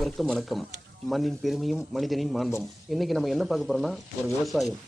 அனைவருக்கும் வணக்கம். மண்ணின் பெருமையும் மனிதனின் மாண்பும். இன்றைக்கி நம்ம என்ன பார்க்க போகிறோம்னா ஒரு விவசாயம்.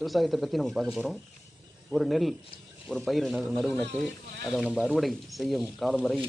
விவசாயத்தை பற்றி நம்ம பார்க்க போகிறோம் ஒரு நெல் ஒரு பயிர் நடு நடுவு நட்டு அதை நம்ம அறுவடை செய்யும் காலம் வரை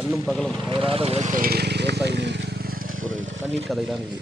அல்லும் பகலும் அயராத உழைத்த ஒரு விவசாயியின் ஒரு கண்ணீர் கதை தான் இது.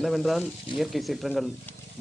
என்னவென்றால் இயற்கை சீற்றங்கள்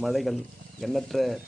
மழைகள் எண்ணற்ற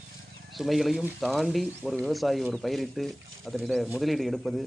சுமைகளையும் தாண்டி ஒரு விவசாயி ஒரு பயிரிட்டு அதனிட முதலீடு எடுப்பது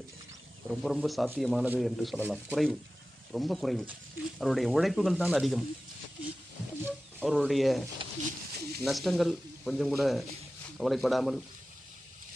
ரொம்ப ரொம்ப சாத்தியமானது என்று சொல்லலாம். குறைவு. ரொம்ப குறைவு. அவருடைய உழைப்புகள் தான் அதிகம். அவர்களுடைய நஷ்டங்கள் கொஞ்சம் கூட கவலைப்படாமல்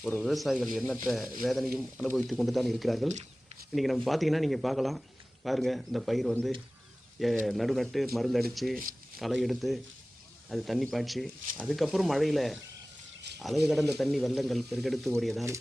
ஒரு விவசாயிகள் எண்ணற்ற வேதனையும் அனுபவித்து கொண்டு தான் இருக்கிறார்கள். இன்றைக்கி நம்ம பார்த்தீங்கன்னா நீங்கள் பார்க்கலாம். பாருங்கள் இந்த பயிர் வந்து நடுநட்டு நடு நட்டு மருந்து அடித்து களை எடுத்து அது தண்ணி பாய்ச்சி அதுக்கப்புறம் மழையில் அளவு கடந்த தண்ணி வெள்ளங்கள் பெருக்கெடுத்து ஓடியதால்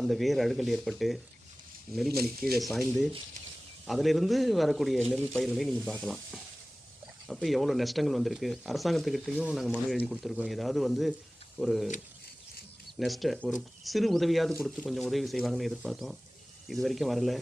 அந்த வேர் அழுகல் ஏற்பட்டு நெல்மணி கீழே சாய்ந்து அதிலிருந்து வரக்கூடிய நெல் பயிர்களை நீங்கள் பார்க்கலாம். அப்போ எவ்வளோ நஷ்டங்கள் வந்திருக்கு? அரசாங்கத்துக்கிட்டையும் நாங்கள் மனு எழுதி கொடுத்துருக்கோம். ஏதாவது வந்து ஒரு நெஸ்ட்டை ஒரு சிறு உதவியாவது கொடுத்து கொஞ்சம் உதவி செய்வாங்கன்னு எதிர்பார்த்தோம். இது வரைக்கும் வரல.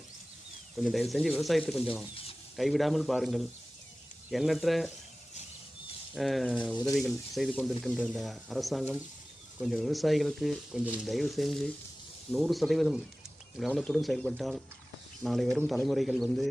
கொஞ்சம் தயவு செஞ்சு விவசாயத்தை கொஞ்சம் கைவிடாமல் பாருங்கள். எண்ணற்ற உதவிகள் செய்து கொண்டிருக்கின்ற இந்த அரசாங்கம் கொஞ்சம் விவசாயிகளுக்கு கொஞ்சம் தயவு செஞ்சு நூறு சதவீதம் கவனத்துடன் செயல்பட்டால் நாளை வரும் தலைமுறைகள் வந்து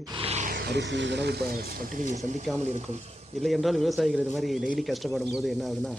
அரிசி உணவு ப பட்டினியை சந்திக்காமல் இருக்கும். இல்லை என்றால் விவசாயிகள் இது மாதிரி டெய்லி கஷ்டப்படும் போது என்ன ஆகுதுன்னா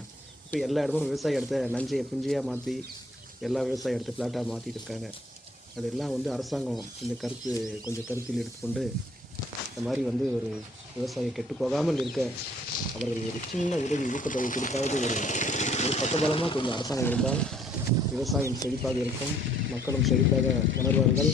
இப்போ எல்லா இடமும் விவசாய இடத்த நஞ்சையை புஞ்சியாக மாற்றி எல்லா விவசாய இடத்த ஃப்ளாட்டாக மாற்றிட்டு இருக்காங்க. அதெல்லாம் வந்து அரசாங்கம் இந்த கருத்து கொஞ்சம் கருத்தில் எடுத்துக்கொண்டு இந்த மாதிரி வந்து ஒரு விவசாயம் கெட்டு போகாமல் இருக்க அவர்கள் ஒரு சின்ன உதவி ஊக்கத்தொகை கொடுத்தாவது ஒரு ஒரு பக்கபலமாக கொஞ்சம் அரசாங்கம் இருந்தால் விவசாயம் செழிப்பாக இருக்கும். மக்களும் செழிப்பாக உணர்வார்கள்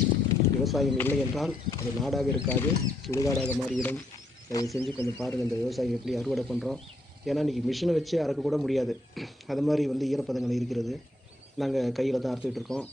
விவசாயம் இல்லை என்றால் அது நாடாக இருக்காது சுடுகாடாக மாறிவிடும். தயவு செஞ்சு கொஞ்சம் பாருங்கள் இந்த விவசாயம் எப்படி அறுவடை பண்ணுறோம் ஏன்னா இன்றைக்கி மிஷினை வச்சு அறுக்க கூட முடியாது. அது மாதிரி வந்து ஈரப்பதங்கள் இருக்கிறது. நாங்கள் கையில் தான் அறுத்துக்கிட்டு இருக்கோம்.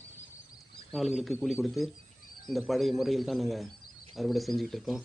ஆளுங்களுக்கு கூலி கொடுத்து இந்த பழைய முறையில் தான் நாங்கள் அறுவடை செஞ்சுக்கிட்டு இருக்கோம்.